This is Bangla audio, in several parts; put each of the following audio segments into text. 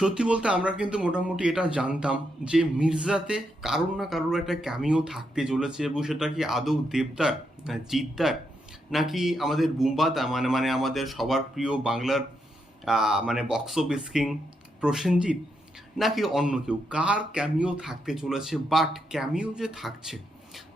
সত্যি বলতে আমরা কিন্তু মোটামুটি এটা জানতাম যে মির্জাতে কারোর না কারোর একটা ক্যামিও থাকতে চলেছে এবং সেটা কি আদৌ দেবদার জিদ্দার নাকি আমাদের বুম্বাদা মানে মানে আমাদের সবার প্রিয় বাংলার মানে বক্স অফিস কিং প্রসেনজিৎ, নাকি অন্য কেউ? কার ক্যামিও থাকতে চলেছে? বাট ক্যামিও যে থাকছে,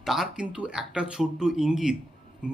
তার কিন্তু একটা ছোট্ট ইঙ্গিত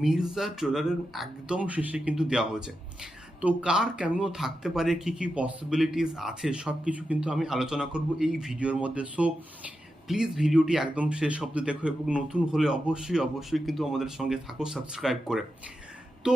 মির্জা ট্রেলারের একদম শেষে কিন্তু দেওয়া হয়েছে। তো কার ক্যামিও থাকতে পারে, কি কি পসিবিলিটিস আছে সব কিছু কিন্তু আমি আলোচনা করব এই ভিডিওর মধ্যে। সো প্লিজ ভিডিওটি একদম শেষ শব্দ দেখো এবং নতুন হলে অবশ্যই অবশ্যই কিন্তু আমাদের সঙ্গে থাকো সাবস্ক্রাইব করে। তো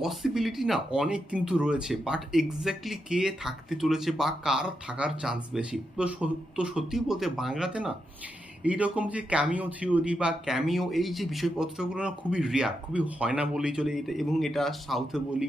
পসিবিলিটি না অনেক কিন্তু রয়েছে বাট এক্স্যাক্টলি কে থাকতে চলেছে বা কার থাকার চান্স বেশি? তো তো সত্যি বলতে বাংলাতে না এইরকম যে ক্যামিও থিওরি বা ক্যামিও এই যে বিষয়পত্রগুলো না খুবই রেয়ার খুবই হয় না বলেই চলে এটা এবং এটা সাউথে বলি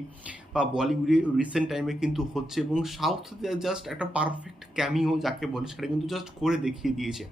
বা বলিউডে রিসেন্ট টাইমে কিন্তু হচ্ছে এবং সাউথ জাস্ট একটা পারফেক্ট ক্যামিও যাকে বলে সেটা কিন্তু জাস্ট করে দেখিয়ে দিয়েছে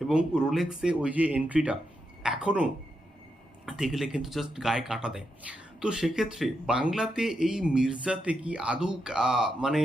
এবং রোলেক্সে ওই যে এন্ট্রিটা এখনও দেখলে কিন্তু জাস্ট গায়ে কাটা দেয়। তো সেক্ষেত্রে বাংলাতে এই মির্জাতে কি আদৌ মানে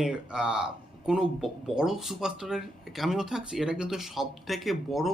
কোনো বড় সুপারস্টারের ক্যামিও থাকছে, এটা কিন্তু সব থেকে বড়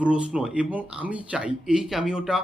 প্রশ্ন। এবং আমি চাই এই ক্যামিওটা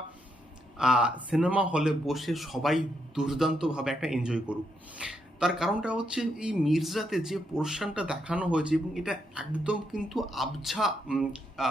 সিনেমা হলে বসে সবাই দুর্দান্তভাবে একটা এনজয় করুক। তার কারণটা হচ্ছে এই মির্জাতে যে পোর্শনটা দেখানো হয়েছে এবং এটা একদম কিন্তু আবঝা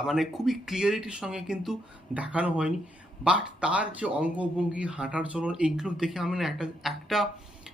মানে খুবই ক্লিয়ারিটির সঙ্গে কিন্তু দেখানো হয়নি। বাট তার যে অঙ্গভঙ্গি, হাঁটার চলন, এইগুলো দেখে আমি না একটা একটা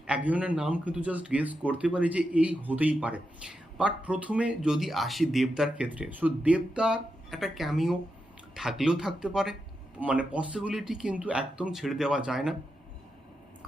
একজনের নাম কিন্তু জাস্ট গেস করতে পারি যে এই হতেই পারে। বাট প্রথমে যদি আসি দেবদার ক্ষেত্রে সো দেবদার একটা ক্যামিও থাকলেও থাকতে পারে মানে পসিবিলিটি কিন্তু একদম ছেড়ে দেওয়া যায় না।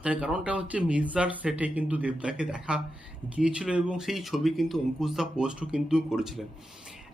তার কারণটা হচ্ছে মির্জার সেটে কিন্তু দেবদাকে দেখা গিয়েছিল এবং সেই ছবি কিন্তু অঙ্কুশদা পোস্টও কিন্তু করেছিলেন।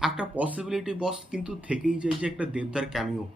একটা পসিবিলিটি বস কিন্তু থেকেই যায় যে একটা দেবদার ক্যামিও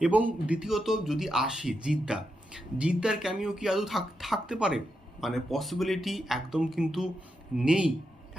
এবং দ্বিতীয়ত যদি আসি জিদ্দা, জিদ্দার ক্যামিও কি আদৌ থাক, থাকতে পারে? মানে পসিবিলিটি একদম কিন্তু নেই,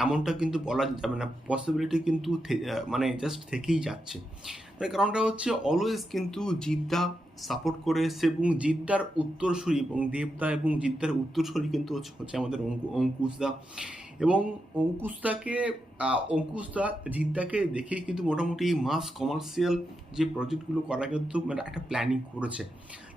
এমনটা কিন্তু বলা যাবে না। পসিবিলিটি কিন্তু মানে জাস্ট থেকেই যাচ্ছে। তার কারণটা হচ্ছে অলওয়েজ কিন্তু জিদ্দা সাপোর্ট করে এসছে এবং জিদ্দার উত্তরসূরি এবং দেবদা এবং জিদ্দার উত্তরসূরি কিন্তু হচ্ছে হচ্ছে আমাদের অঙ্কু, অঙ্কুশদা। এবং অঙ্কুশদাকে অঙ্কুশদা জিদ্দাকে দেখেই কিন্তু মোটামুটি মাস কমার্শিয়াল যে প্রজেক্টগুলো করা কিন্তু মানে একটা প্ল্যানিং করেছে।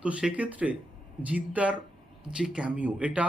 তো সেক্ষেত্রে জিদ্দার যে ক্যামিও এটা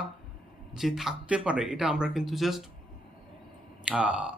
যে থাকতে পারে এটা আমরা কিন্তু জাস্ট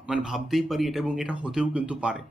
মানে ভাবতেই পারি এটা এবং এটা হতেও কিন্তু পারে।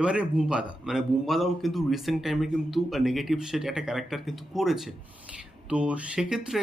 এবারে বুম্বাদা মানে বুম্বাদাও কিন্তু রিসেন্ট টাইমে কিন্তু নেগেটিভ সেট একটা ক্যারেক্টার কিন্তু করেছে। তো সেক্ষেত্রে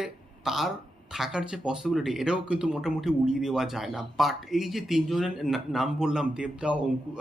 তার থাকার যে পসিবিলিটি এটাও কিন্তু মোটামুটি উড়িয়ে দেওয়া যায় না। বাট এই যে তিনজনের নাম বললাম দেবদা অঙ্কু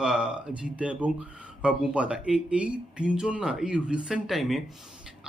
জিদ্দা এবং আহ, বুম্বাদা এই এই তিনজন না এই রিসেন্ট টাইমে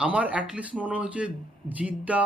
আমার অ্যাটলিস্ট মনে হয়েছে জিদ্দা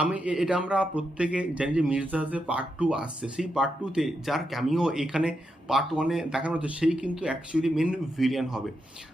আমি এটা আমরা প্রত্যেকে জানি যে মির্জাজে পার্ট টু আসছে, সেই পার্ট টুতে যার ক্যামিও এখানে পার্ট ওয়ানে দেখানো হচ্ছে, সেই কিন্তু অ্যাকচুয়ালি মেন ভিলিয়ান হবে।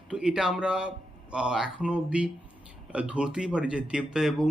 তো এটা আমরা এখনও অবধি ধরতেই পারি যে দেবদা এবং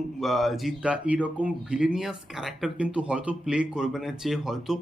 জিদ্দা এইরকম ভিলেনিয়াস ক্যারেক্টার কিন্তু হয়তো প্লে করবে না, যে হয়তো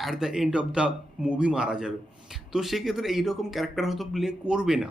at the end of the movie মারা যাবে। তো সেক্ষেত্রে এইরকম ক্যারেক্টার হয়তো প্লে করবে না।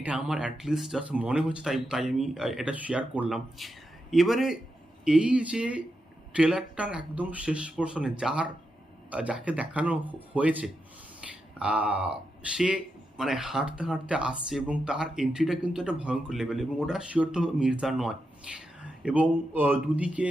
এটা আমার অ্যাটলিস্ট জাস্ট মনে হচ্ছে, তাই তাই আমি এটা শেয়ার করলাম। এবারে এই যে ট্রেলারটার একদম শেষ পোর্শনে যার, যাকে দেখানো হয়েছে সে মানে হাঁটতে হাঁটতে আসছে এবং তার এন্ট্রিটা কিন্তু একটা ভয়ঙ্কর লেভেল এবং ওটা শিওর তো মির্জা নয়। এবং দুদিকে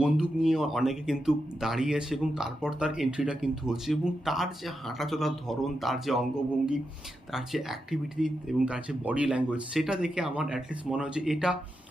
বন্দুক নিয়ে অনেকে কিন্তু দাঁড়িয়ে আছে এবং তারপর তার এন্ট্রিটা কিন্তু হচ্ছে এবং তার যে হাঁটা চলার ধরন, তার যে অঙ্গভঙ্গি, তার যে অ্যাক্টিভিটি এবং তার যে বডি ল্যাঙ্গুয়েজ সেটা দেখে আমার অ্যাটলিস্ট মনে যে এটা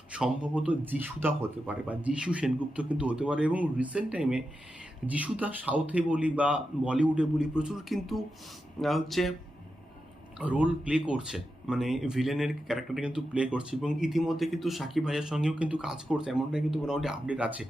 সম্ভবত যিশুদা হতে পারে বা যিশু সেনগুপ্ত কিন্তু হতে পারে এবং রিসেন্ট টাইমে যিশুদা সাউথে বলি বা বলিউডে বলি প্রচুর কিন্তু হচ্ছে রোল প্লে করছে। মানে ভিলেনের ক্যারেক্টারটা কিন্তু প্লে করছে এবং ইতিমধ্যে কিন্তু সাকিব ভাইয়ের সঙ্গেও কিন্তু কাজ করছে এমনটা কিন্তু মোটামুটি আপডেট আছে।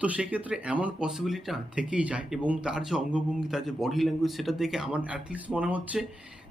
তো সেক্ষেত্রে এমন পসিবিলিটি থেকেই যায় এবং তার যে অঙ্গভঙ্গি, তার যে বডি ল্যাঙ্গুয়েজ সেটা দেখে আমার অ্যাটলিস্ট মনে হচ্ছে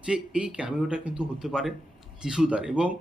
যে এই ক্যামিওটা কিন্তু হতে পারে যিশুদার এবং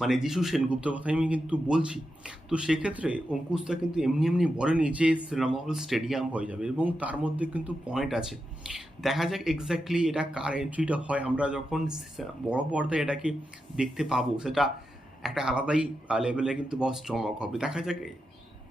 মানে যিশু সেনগুপ্ত কথা আমি কিন্তু বলছি, তো সেক্ষেত্রে অঙ্কুশদা কিন্তু এমনি এমনি বলেনি যে সিনেমা হল স্টেডিয়াম হয়ে যাবে এবং তার মধ্যে কিন্তু পয়েন্ট আছে। দেখা যাক এক্স্যাক্টলি এটা কার এন্ট্রিটা হয়। আমরা যখন বড় পর্দায় এটাকে দেখতে পাবো, সেটা একটা আলাদাই লেভেলে কিন্তু বস চমক হবে। দেখা যাক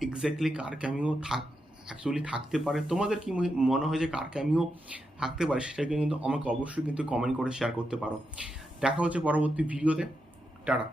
এক্স্যাক্টলি কার ক্যামিও থাক অ্যাকচুয়ালি থাকতে পারে। তোমাদের কি মনে হয় যে কার ক্যামিও থাকতে পারে, সেটাকে কিন্তু আমাকে অবশ্যই কিন্তু কমেন্ট করে শেয়ার করতে পারো। দেখা হচ্ছে পরবর্তী ভিডিওতে টাটা।